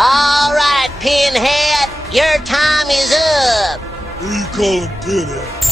All right, Pinhead, your time is up. Who you calling Pinhead?